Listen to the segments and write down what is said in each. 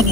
Hi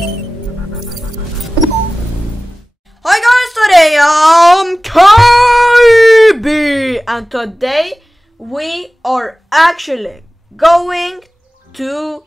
guys, today I'm KB and today we are actually going to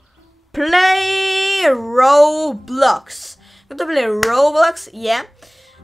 play Roblox. I'm going to play Roblox, yeah.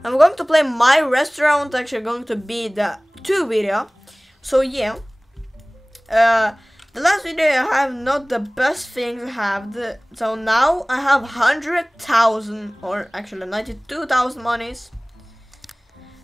I'm going to play my restaurant, actually going to be the two video. So yeah. Uh the last video I have not the best things I have. The, so now I have 100,000 or actually 92,000 monies.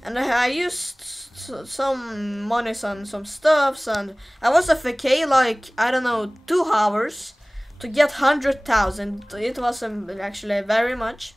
And I, I used some monies on some stuffs and I was AFK like, I don't know, two hours to get 100,000. It wasn't um, actually very much.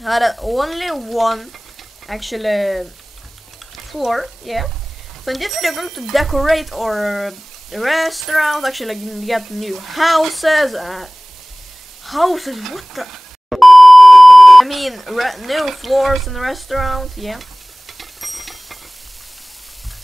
I had only one actually four, yeah. So in this video, we're going to decorate our restaurant. Actually, like, get new houses. Uh, houses? What the? I mean, new floors in the restaurant. Yeah.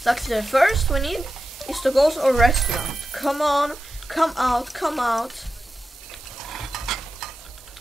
So actually, the first we need is to go to a restaurant. Come on, come out, come out.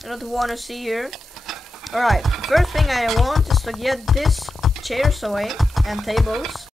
I don't want to see here. Alright, first thing I want is to get these chairs away and tables.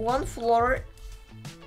One floor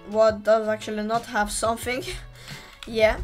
what does actually not have something. yeah.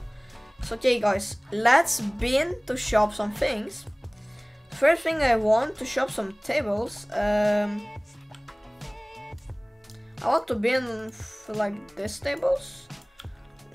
So okay guys, let's bin to shop some things. First thing I want to shop some tables. Um I want to bin like these tables.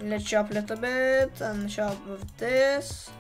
Let's shop a little bit and shop with this.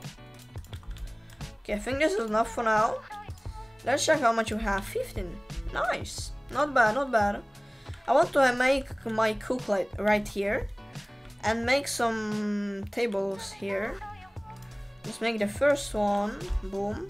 Okay, I think this is enough for now. Let's check how much we have. 15. Nice. Not bad, not bad. I want to make my cook light right here. And make some tables here. Let's make the first one. Boom.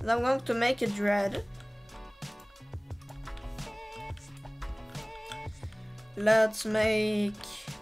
And I'm going to make it red. Let's make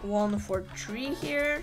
one for three here.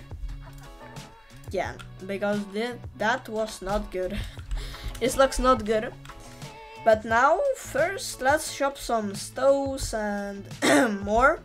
Yeah, because th that was not good. this looks not good. But now, first, let's shop some stoves and more.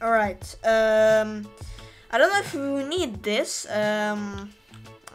Alright, um, I don't know if we need this, um,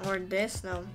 or this, no.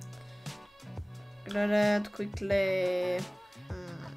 It quickly. Hmm.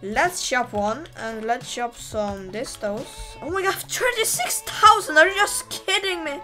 Let's shop one, and let's shop some this stoves. Oh my god, 36,000! Are you just kidding me?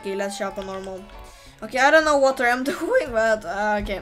Okay, let's shop a normal. Okay, I don't know what I'm doing, but uh, okay.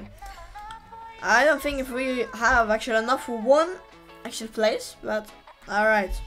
I don't think if we have actually enough for one actual place, but alright.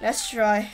Let's try.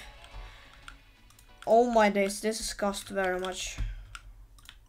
Oh my days, this is cost very much.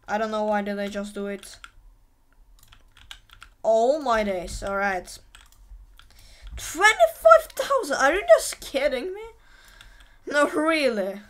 I don't know why did I just do it. Oh my days, alright. 25,000, are you just kidding me? No, really.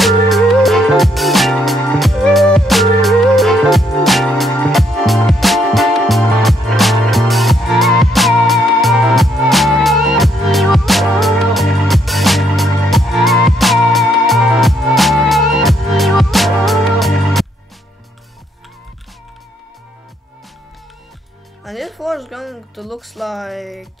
Going looks like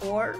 four.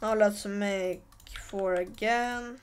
Now let's make four again.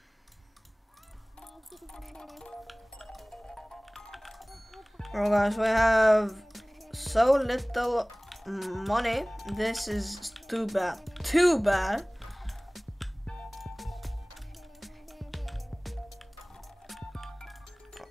Oh guys, we have so little money. This is too bad. Too bad.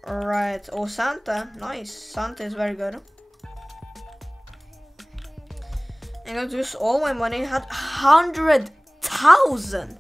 Alright. Oh, Santa. Nice. Santa is very good. I'm to use all my money. Had 100,000.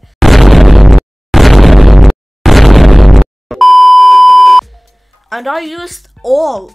And I used all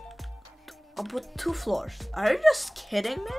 about two floors. Are you just kidding me?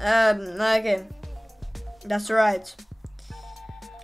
Um, okay. That's right.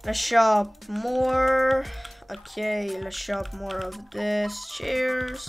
Let's shop more. Okay, let's shop more of this. Cheers.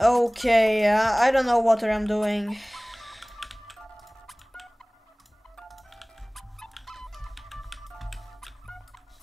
Okay, uh, I don't know what I'm doing.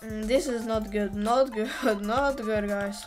Mm, this is not good, not good, not good, guys.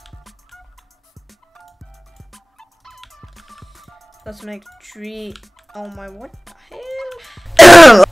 Let's make three. Oh my, what the hell?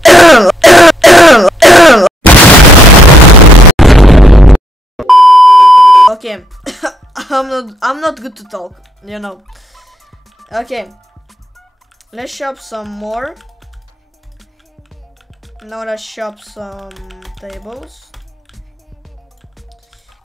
Okay, I'm not. I'm not good to talk. You know. Okay. Let's shop some more. Now let's shop some tables.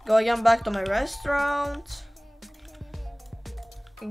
Go again back to my restaurant.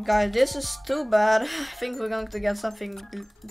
Guys, this is too bad. I think we're going to get something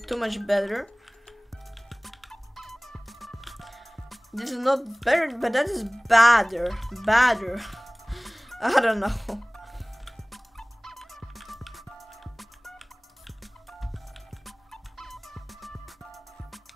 too much better. This is not better, but that is badder. Badder. I don't know.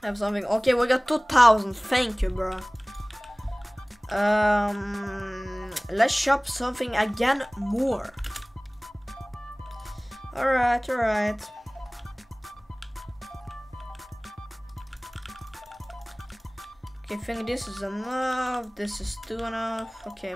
I have something. Okay, we got 2000. Thank you, bro. Um, let's shop something again more. Alright, alright. Okay, I think this is enough. This is too enough. Okay.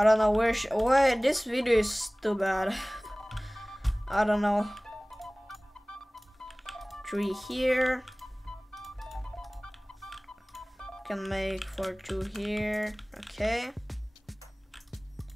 I don't know where. Why this video is too bad. I don't know. Three here. Can make for two here. Okay.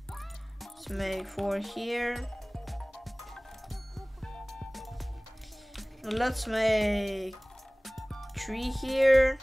Let's make four here. Let's make three here.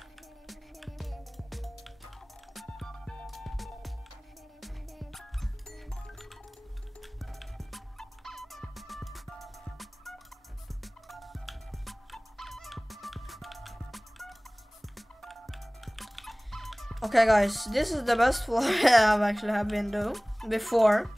Okay guys, this is the best floor I've actually have been doing before.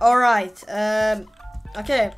Alright, um, okay.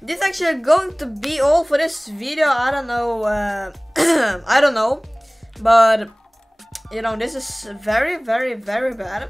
This actually going to be all for this video. I don't know, uh, I don't know. But, you know, this is very, very, very bad.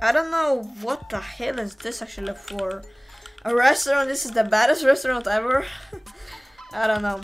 I don't know what the hell is this actually for. A restaurant, this is the baddest restaurant ever. I don't know.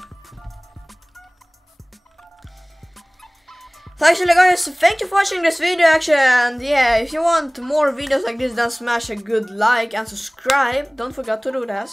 Actually guys, thank you for watching this video actually and yeah, if you want more videos like this then smash a good like and subscribe. Don't forget to do that.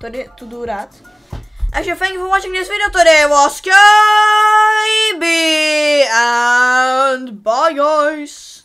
To, to do that. Actually, thank you for watching this video today was Skyby and bye guys.